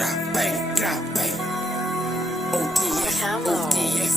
gra, bang, gra, bang. OTF, OTF.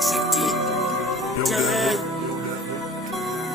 Szybki. Tyle.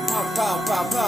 Pa, pa, pa, pa.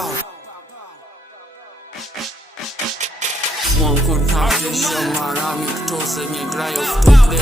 Mam kontakty z ziomarami, którzy nie grają w gry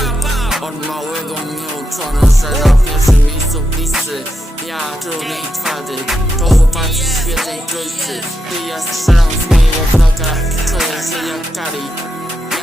Od małego mnie uczono, że na pierwszym miejscu bliscy Ja trudny i twardy, to chłopacy świetnej trójcy Gdy ja strzelam z mojego bloka, czuję się jak Kari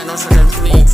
Ja noszę ten plik,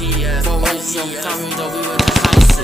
bo my z ziomkami robimy te hajsy.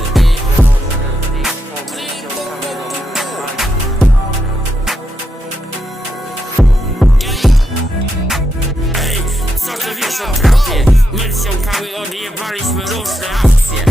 Ej, co ty wiesz o trapie? My z ziomkami odjebaliśmy różne akcje.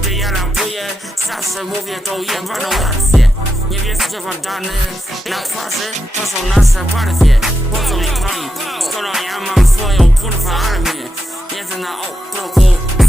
Gdy ja rapuję, zawsze mówię tą jebaną rację Niebieskie bandany na twarzy? To są nasze barwie. Po co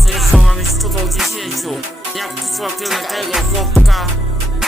z jeszcze mieć sztuką dziesięciu. Jak złapiemy tego chłopka,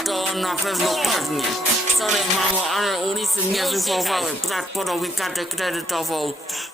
to on na pewno padnie. Sorry mamo, ale ulicy mnie wychowały. Brat podał mi kartę kredytową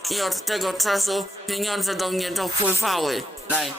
I od tego czasu pieniądze do mnie dopływały. Daj.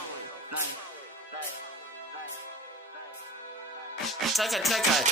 Czekaj, czekaj.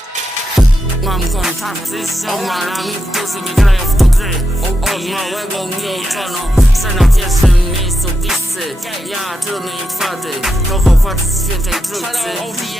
Mam kontakty z ziomalami, którzy nie grają w to gry. Od małego mnie uczono, że na pierwszym miejscu bliscy Ja trudny i twardy, to chłopacy z świętej trójcy.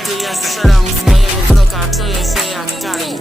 Gdy ja strzelam z mojego kroka, czuję się jak Kali.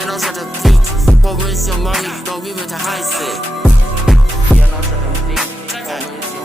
Ja noszę ten plik, bo my z ziomami robimy te hajsy. Ja noszę ten plik, te hajsy.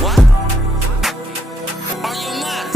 What? Are you mad?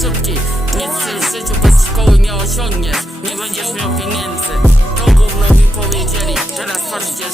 Szybki, nic w życiu bez szkoły nie osiągniesz. Nie będziesz miał pieniędzy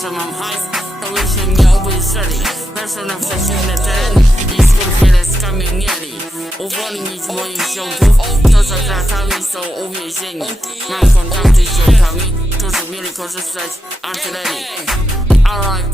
że mam hajs To by się mnie obejrzeli. Weszłem na przeciwny teren I skurwiele skamienieli Uwolnić moich ziomków To za kratami są uwięzieni. Mam kontakty z ziomkami Którzy mieli korzystać artylerii.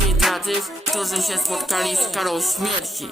RIP dla tych, którzy się spotkali z karą śmierci